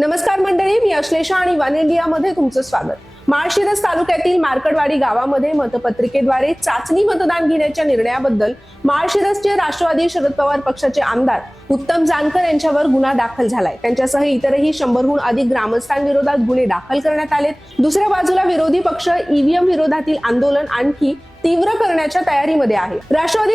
नमस्कार मंडळी मी अश्लेषा आणि वन इंडियामध्ये तुमचं स्वागत. माळशिरस तालुक्यातील मार्कडवाडी गावामध्ये मतपत्रिकेद्वारे चाचणी मतदान घेण्याच्या निर्णयाबद्दल माळशिरसचे राष्ट्रवादी शरद पवार पक्षाचे आमदार उत्तम जानकर यांच्यावर गुन्हा दाखल झालाय. त्यांच्यासह इतरही शंभरहून अधिक ग्रामस्थांविरोधात गुन्हे दाखल करण्यात आलेत. दुसऱ्या बाजूला विरोधी पक्ष ईव्हीएम विरोधातील आंदोलन आणखी तीव्र करण्याच्या तयारीमध्ये आहे. राष्ट्रवादी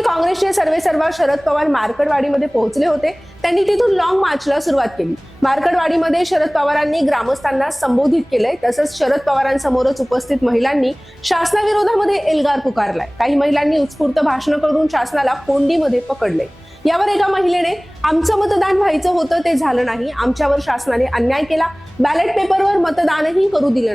काँग्रेसचे सर्वे सर्वा शरद पवार मार्कडवाडीमध्ये पोहोचले होते. त्यांनी तिथून लॉंग मार्चला सुरुवात केली. मार्कडवाडीमध्ये शरद पवारांनी ग्रामस्थांना संबोधित केलंय. तसंच शरद पवारांसमोरच उपस्थित महिलांनी शासनाविरोधामध्ये एल्गार पुकारलाय. काही महिलांनी उत्स्फूर्त भाषण करून शासनाला कोंडीमध्ये पकडले यावर एका महिलेने आमचं मतदान व्हायचं होतं ते झालं नाही. आमच्यावर शासनाने अन्याय केला. बॅलेट पेपरवर मतदानही करू दिलं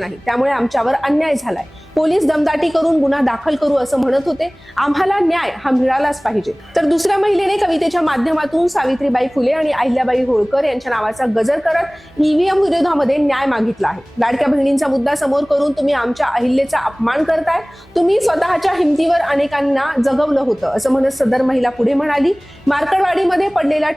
नाही. त्यामुळे आमच्यावर अन्याय झालाय. पोलीस दमदाटी करून गुन्हा दाखल करू असं म्हणत होते. आम्हाला न्याय हा मिळालाच पाहिजे. तर दुसऱ्या महिलेने कवितेच्या माध्यमातून सावित्रीबाई फुले आणि अहिल्याबाई होळकर यांच्या नावाचा गजर करत ईव्हीएम विरोधामध्ये न्याय मागितला आहे. लाडक्या बहिणींचा मुद्दा समोर करून तुम्ही आमच्या अहिल्याचा अपमान करताय. तुम्ही स्वतःच्या हिमतीवर अनेकांना जगवलं होतं असं म्हणत सदर महिला पुढे म्हणाली. मार्कडवाडीमध्ये पडलेला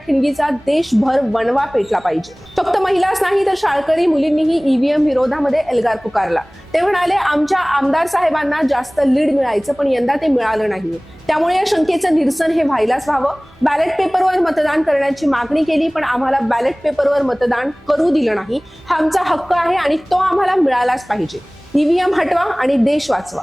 ठिणगीचा देशभर वणवा पेटला पाहिजे. फक्त महिलाच नाही तर शाळकरी मुलींनीही ईव्हीएम विरोधामध्ये एल्गार पुकारला. ते म्हणाले आमच्या आमदार साहेबांना जास्त लीड मिळायचं पण यंदा ते मिळालं नाही त्यामुळे या शंकेचं निरसन हे व्हायलाच व्हावं. बॅलेट पेपरवर मतदान करण्याची मागणी केली पण आम्हाला बॅलेट पेपरवर मतदान करू दिलं नाही. हा आमचा हक्क आहे आणि तो आम्हाला मिळालाच पाहिजे. ईव्हीएम हटवा आणि देश वाचवा.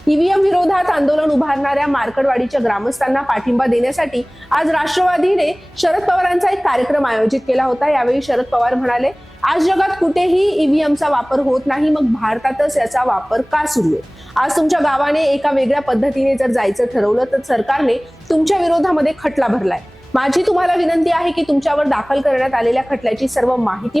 ईव्हीएम विरोधात आंदोलन उभारणाऱ्या मार्कडवाडीच्या ग्रामस्थांना पाठिंबा देण्यासाठी आज राष्ट्रवादीने शरद पवारांचा एक कार्यक्रम आयोजित केला होता. यावेळी शरद पवार म्हणाले आज जगात कुठेही ईव्हीएमचा वापर होत नाही मग भारतातच याचा वापर का सुरू आहे? आज तुमच्या गावाने एका वेगळ्या पद्धतीने जर जायचं ठरवलं तर सरकारने तुमच्या विरोधामध्ये खटला भरलाय. माझी तुम्हाला विनंती आहे की तुमच्यावर दाखल करण्यात आलेल्या खटल्याची सर्व माहिती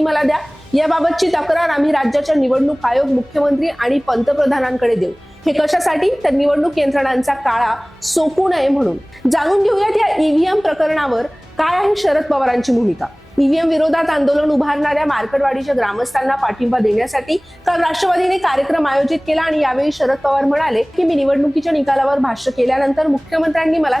मला द्या. याबाबतची तक्रार आम्ही राज्याच्या निवडणूक आयोग मुख्यमंत्री आणि पंतप्रधानांकडे देऊ. हे कशासाठी? तर निवडणूक यंत्रणांचा काळा सोपू नये म्हणून. जाणून घेऊयात या ईव्हीएम प्रकरणावर काय आहे शरद पवारांची भूमिका? ईव्हीएम विरोधात आंदोलन उभारणाऱ्या मार्कडवाडीच्या ग्रामस्थांना पाठिंबा देण्यासाठी काल राष्ट्रवादीने कार्यक्रम आयोजित केला आणि यावेळी शरद पवार म्हणाले की मी निवडणुकीच्या निकालावर भाष्य केल्यानंतर मुख्यमंत्र्यांनी मला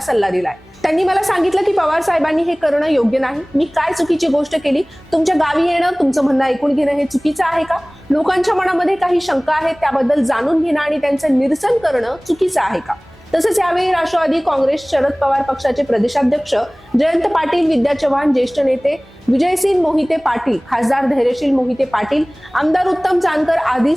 सल्ला दिलाय. त्यांनी मला सांगितलं की पवार साहेबांनी हे करणं योग्य नाही. मी काय चुकीची गोष्ट केली? तुमच्या गावी येणं तुमचं म्हणणं ऐकून घेणं हे चुकीचं आहे का? लोकांच्या मनामध्ये काही शंका आहेत त्याबद्दल जाणून घेणं आणि त्यांचं निरसन करणं चुकीचं आहे का? तसंच यावेळी राष्ट्रवादी काँग्रेस शरद पवार पक्षाचे प्रदेशाध्यक्ष जयंत पाटील विद्या चव्हाण ज्येष्ठ नेते विजयसिंग मोहिते पाटील खासदार धैर्यशील मोहिते पाटील आमदार उत्तम जानकर आदी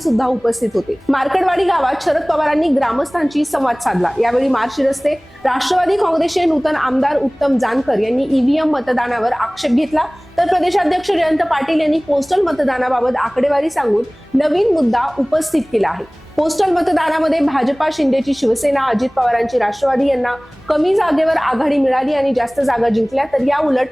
सुद्धा उपस्थित होते. मार्कडवाडी गावात शरद पवारांनी ग्रामस्थांशी संवाद साधला. यावेळी मार्च रस्ते राष्ट्रवादी काँग्रेसचे नूतन आमदार उत्तम जानकर यांनी ईव्हीएम मतदानावर आक्षेप घेतला. तर प्रदेशाध्यक्ष जयंत पाटील यांनी पोस्टल मतदानाबाबत आकडेवारी सांगून नवीन मुद्दा उपस्थित केला आहे. पोस्टल मतदानामध्ये भाजपा शिंदेची शिवसेना अजित पवारांची राष्ट्रवादी यांना कमी जागेवर आघाडी मिळाली आणि जास्त जागा जिंकल्या तर या उलट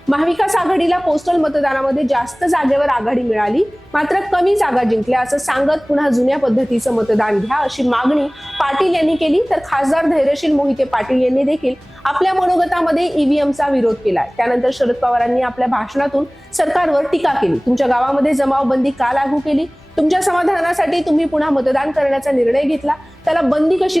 महाविकास आघाडीला पोस्टल मतदानामध्ये जास्त जागेवर आघाडी मिळाली मात्र कमी जागा जिंकल्या असं सांगत पुन्हा जुन्या पद्धतीचं मतदान घ्या अशी मागणी पाटील यांनी केली. तर खासदार धैर्यशील मोहिते पाटील यांनी देखील आपल्या मनोगतामध्ये ईव्हीएमचा विरोध केलाय. त्यानंतर शरद पवारांनी आपल्या भाषणातून सरकारवर टीका केली. तुमच्या गावामध्ये जमावबंदी का लागू केली? तुमच्या समाधानासाठी तुम्ही पुन्हा मतदान करण्याचा निर्णय घेतला. त्याला बंदी कशी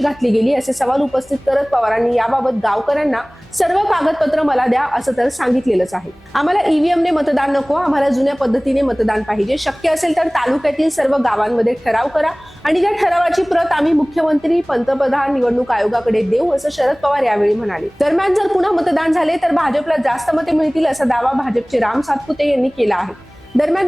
घातली गेली असे सवाल उपस्थित करत पवारांनी याबाबत गावकऱ्यांना सर्व कागदपत्र मला द्या असं तर सांगितलेलंच आहे. आम्हाला ईव्हीएमने मतदान नको आम्हाला जुन्या पद्धतीने मतदान पाहिजे. शक्य असेल तर तालुक्यातील सर्व गावांमध्ये ठराव करा आणि त्या ठरावाची प्रत आम्ही मुख्यमंत्री पंतप्रधान निवडणूक आयोगाकडे देऊ असं शरद पवार यावेळी म्हणाले. दरम्यान जर पुन्हा मतदान झाले तर भाजपला जास्त मते मिळतील असा दावा भाजपचे राम सातपुते यांनी केला आहे. दरम्यान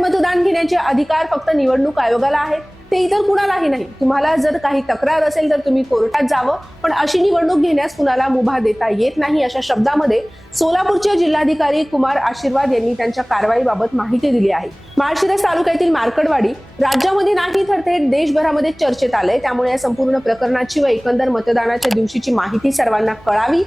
मतदान घेण्याचे अधिकार फक्त निवडणूक आयोगाला आहेत. ते इतर कुणालाही नाही. तुम्हाला जर काही तक्रार असेल तर तुम्ही कोर्टात जावं. पण अशी निवडणूक घेण्यास कुणाला मुभा देता येत नाही अशा शब्दामध्ये सोलापूरचे जिल्हाधिकारी कुमार आशीर्वाद यांनी त्यांच्या कारवाईबाबत माहिती दिली आहे. माळशिरस तालुक्यातील मार्कडवाडी राज्यामध्ये नाही तर थेट देशभरामध्ये चर्चेत आलंय. त्यामुळे या संपूर्ण प्रकरणाची व एकंदर मतदानाच्या दिवशीची माहिती सर्वांना कळावी.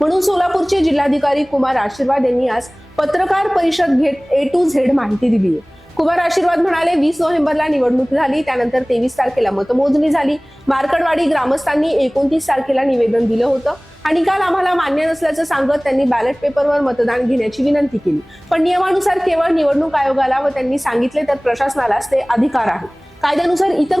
म्हणून सोलापूरचे जिल्हाधिकारी कुमार आशीर्वाद यांनी आज पत्रकार परिषद घेत ए टू झेड माहिती दिली. आहे कुमार आशीर्वाद म्हणाले वीस नोव्हेंबरला निवडणूक झाली त्यानंतर तेवीस तारखेला मतमोजणी झाली. मार्कडवाडी ग्रामस्थांनी एकोणतीस तारखेला निवेदन दिलं होतं आणि काल आम्हाला मान्य नसल्याचं सांगत त्यांनी बॅलेट पेपरवर मतदान घेण्याची विनंती केली. पण नियमानुसार केवळ निवडणूक आयोगाला व त्यांनी सांगितले तर प्रशासनालाच ते अधिकार आहे. कायद्यानुसार इतर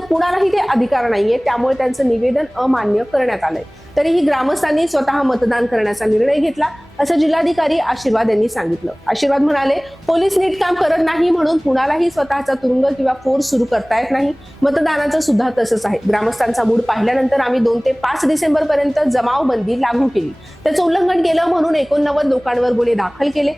कुणालाही ते अधिकार नाहीये त्यामुळे त्यांचं निवेदन अमान्य करण्यात आलंय. तरीही ग्रामस्थांनी स्वतः मतदान करण्याचा निर्णय घेतला असं जिल्हाधिकारी आशीर्वाद यांनी सांगितलं. आशीर्वाद म्हणाले पोलीस नीट काम करत नाही म्हणून कुणालाही स्वतःचा तुरुंग किंवा फोर्स सुरू करता येत नाही. मतदानाचं सुद्धा तसंच आहे. ग्रामस्थांचा मूड पाहिल्यानंतर आम्ही दोन ते पाच डिसेंबर पर्यंत जमावबंदी लागू केली. त्याचं उल्लंघन केलं म्हणून एकोणनव्वद लोकांवर गुन्हे दाखल केले.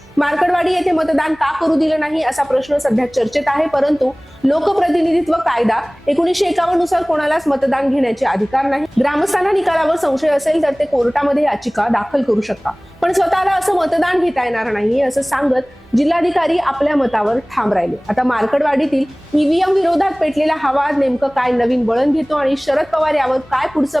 मार्कडवाडी येथे मतदान का करू दिलं नाही असा प्रश्न सध्या चर्चेत आहे परंतु लोकप्रतिनिधित्व कायदा एकोणीशे एकावन्ननुसार कोणालाच मतदान घेण्याचे अधिकार नाही. ग्रामस्थांना निकालावर संशय असेल तर ते कोर्टामध्ये याचिका दाखल करू शकता. पण स्वतःला असं मतदान घेता येणार नाही असं सांगत जिल्हाधिकारी आपल्या मतावर ठाम राहिले. आता मार्कडवाडीतील ईव्हीएम विरोधात पेटलेला हा वाद नेमकं काय? नवीन वळण घेतो आणि शरद पवार यावर काय पुढचं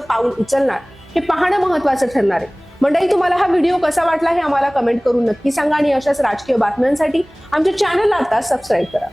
पाऊल उचलणार? हे पाहणं महत्वाचं ठरणार आहे. मंडळी तुम्हाला हा व्हिडिओ कसा वाटला हे आम्हाला कमेंट करून नक्की सांगा आणि अशाच राजकीय बातम्यांसाठी आमच्या चॅनलला आता सबस्क्राईब करा.